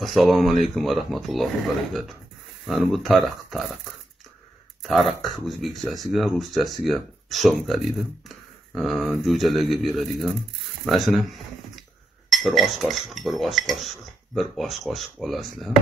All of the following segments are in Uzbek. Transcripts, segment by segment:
assalomu alaykum va rahmatullohi va barakatuh. Mana bu tariq tariq tariq o'zbekchasiga ruschasiga pishomka deydi jo'jalarga beradigan mana shuni bir osh qoshiq bir osh qoshiq bir osh qoshiq olasizlar.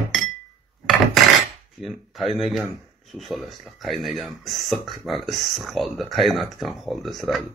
Keyin qaynagan suv solasizlar. Qaynagan issiq mana issiq holda qaynatgan holda sразу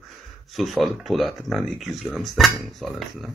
suv solib to'latib mana ikki yuz gramm stakanga solasizlar.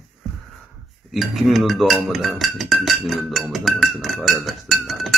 Ikki minut davomida ikki uch minut davomida mana shunaqa aralashtiriladi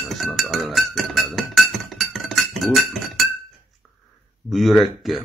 mana shunaqa aralashtiriladi bu buyrakka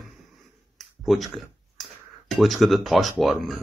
pochka pochkada tosh bormi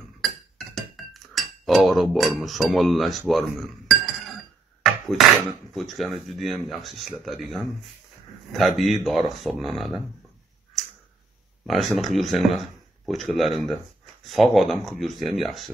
og'riq bormi shamollash bormi pochkani pochkani judayam yaxshi ishlatadigan tabiiy dori hisoblanadi mana shuni qilib yursanglar pochkalaringda sog' odam qilib yursa ham yaxshi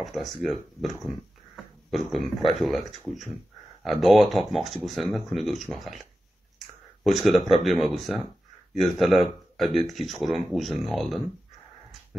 haftasiga bir kun bir kun profilaktika uchun. Davo topmoqchi bo'lsanglar kuniga uch mahal. Pochkada problema bo'lsa ertalab obed kechqurun ujinni oldin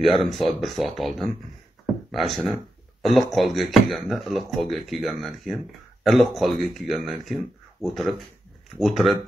yarim soat bir soat oldin mana shuni iliq qolga kelganda iliq qolga kelgandan keyin iliq qolga kelgandan keyin o'tirib o'tirib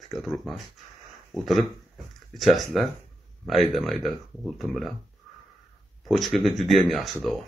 tika turib emas o'tirib ichasizlar mayda mayda oltin bilan. Pochkaga judayam yaxshi davo.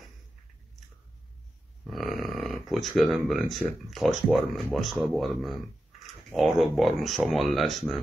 Pochkadan birinchi tosh bormi boshqa bormi og'riq bormi shamollashmi?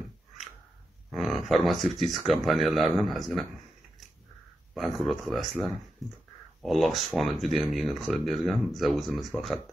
Farmatsevtik kompaniyalarni ozgina bankrot qilasizlar. Alloh shifoni judayam yengil qilib bergan. Biza o'zimiz faqat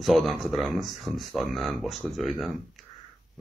uzoqdan qidiramiz hindistondan boshqa joydan.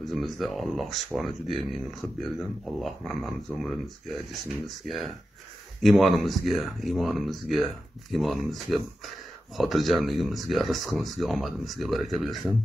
O'zimizda olloh shifoni judayam yengil qilib bergan. Alloh hammamiz umrimizga jismimizga iymonimizga iymonimizga iymonimizga xotirjamligimizga rizqimizga omadimizga baraka bersin.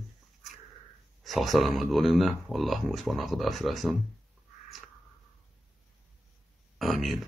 Sog' salomat bo'linglar. Allohim o'z panohida asrasin. Amin.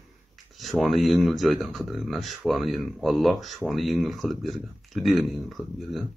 Shifoni yengil joydan qidiringlar. Shifoni olloh shifoni yengil qilib bergan. Judayam yengil qilib bergan.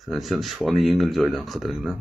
Shuning uchun shifoni yengil joydan qidiringlar.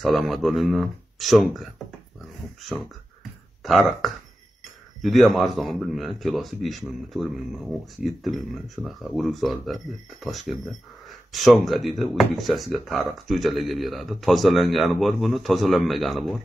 Salomat bo'linglar. Pishonka. Pishonka. Tariq judayam arzon bilmayman kilosi besh mingmi to'rt mingmi yetti mingmi shunaqa urug'zorda toshkentda pishonka deydi o'zbekchasiga tariq jo'jalarga beradi tozalangani bor buni tozalanmagani bor.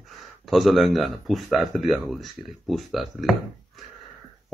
Tozalangani po'sti artilgani bo'lishi kerak po'sti artilgan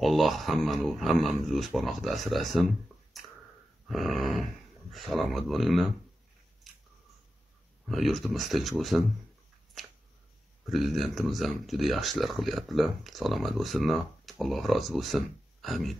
alloh hammani hammamizni o'z panohida asrasin. Salomat bo'linglar. Yurtimiz tinch bo'lsin. Prezidentimiz ham juda yaxshilar qilyaptilar. Salomat bo'lsinlar. Alloh rozi bo'lsin. Amin.